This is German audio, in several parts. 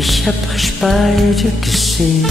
Ich hab euch beide gesehen,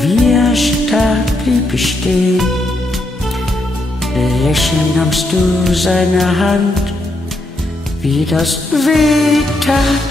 wie er stark blieb bestehen. Lächelnd nahmst du seine Hand, wie das weh tat.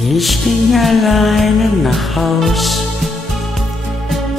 Ich ging alleine nach Haus,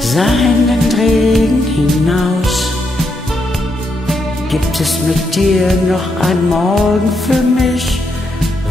sah in den Regen hinaus. Gibt es mit dir noch ein Morgen für mich?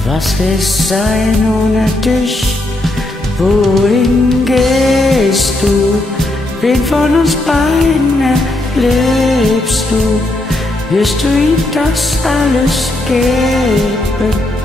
Was ist sein ohne dich? Wohin gehst du? Wen von uns beiden erlebst du? Wirst du ihm das alles geben?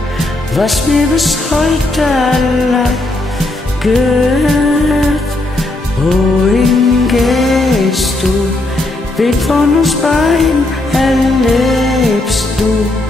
was mir bis heute allein gehört. Wohin gehst du? Wen von uns beiden erlebst du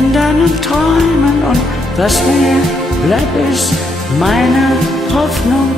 in deinen Träumen? Und was mir bleibt, ist meine Hoffnung.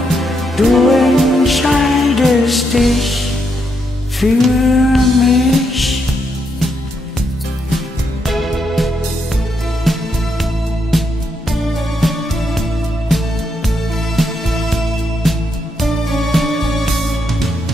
Du entscheidest dich für mich.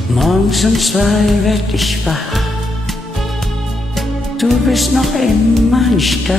Morgens um zwei werd ich wach. Du bist noch immer nicht da.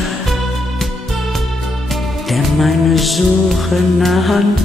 Der meine suchende Hand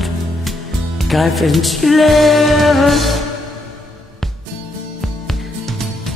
greift ins Leere.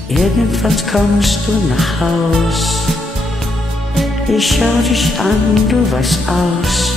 Irgendwann kommst du nach Haus. Ich schau dich an, du weißt aus.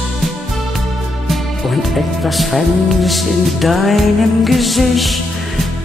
Und etwas Fremdes in deinem Gesicht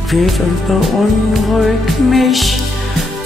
quält und beunruhigt mich.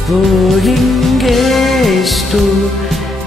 Wohin?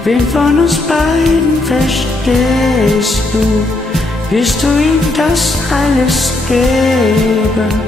Wen von uns beiden verstehst du? Wirst du ihm das alles geben,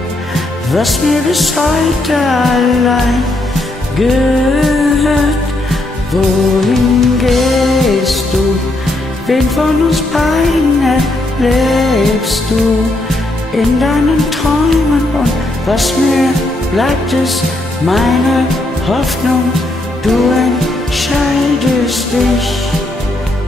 was mir bis heute allein gehört? Wohin gehst du? Wen von uns beiden erlebst du in deinen Träumen und was mir bleibt, ist meine Hoffnung. Du entscheidest dich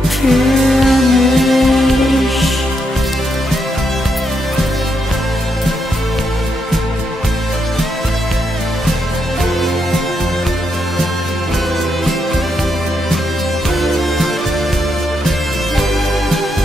für mich.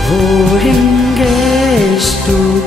Wohin gehst du?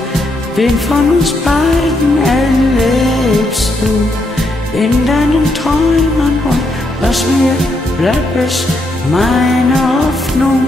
Wen von uns beiden erlebst du in deinen Träumen und was mir bleibt ist meine Hoffnung,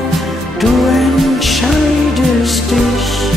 du entscheidest dich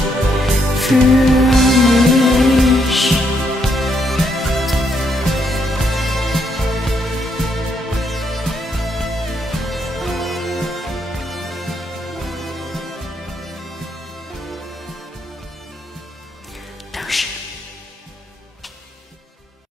für